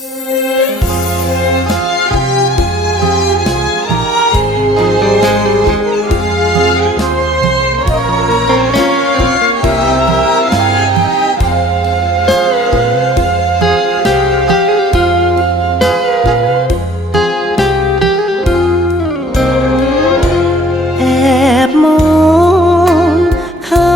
ป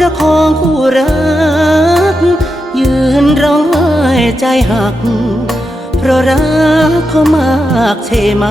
ระคองคู่รัก ยืนร้อง ใจหัก เพราะรักเขามากใช่ไหม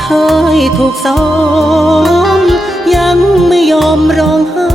เคยถูกซ้อม ยังไม่ยอมร้องไห้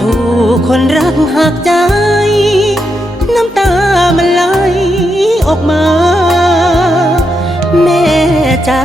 ถูกคนรักหักใจ น้ำตามันไหลออกมา แม่จ้า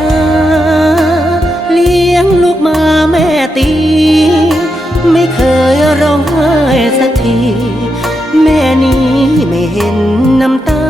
เห็นน้ำตา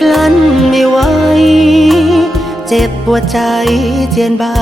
กลั้นไม่ไหวเจ็บปวดใจเจียนบา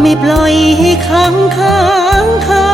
ไม่ปล่อยให้ค้างค้างคา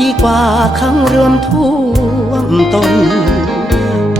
ดีกว่าขังรวมท่วมตน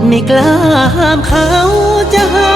ไม่กล้าห้ามเขาจะหา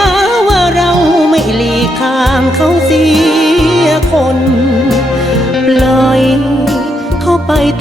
ว่าเราไม่หลีกทางเขา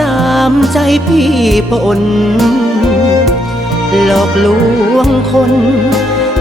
ตามใจพี่ปน หลอกลวงคน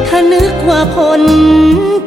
ถ้านึกว่าผล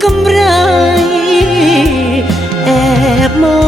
กำไร แอบมอ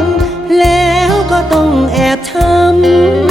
ง แล้วก็ต้องแอบช้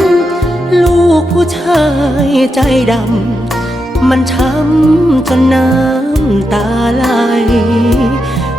ำลูกผู้ชายใจดำ มันช้ำจนน้ำตาไหล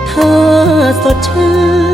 เธอสดชื่น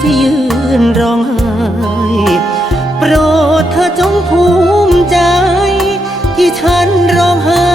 สิยืนร้องไห้โปรดเธอจงภูมิใจ ที่ฉันร้องไห้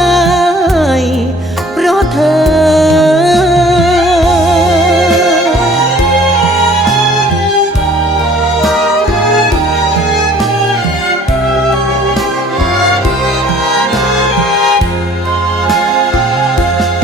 เพราะเธอ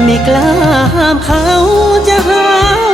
ไม่กล้าห้ามเขาจะหา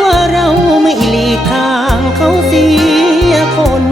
ว่าเราไม่หลีกทาง เขาเสียคน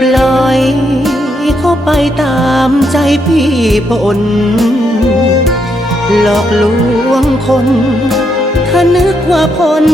ปล่อยเขาไปตามใจพี่ปนหลอกลวงคน ถ้านึกว่าผล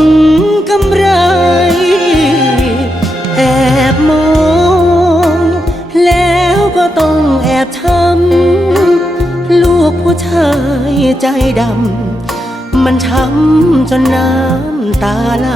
กำไร แอบมองแล้วก็ต้องแอบช้ำลูกผู้ชายใจดำมันช้ำจนน้ำตาไหล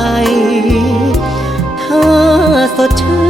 สดชื่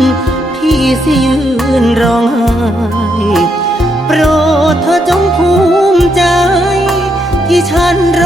น พี่สิยืนร้องไห้โปรดเธอจงภูมิใจ ที่ฉันรอ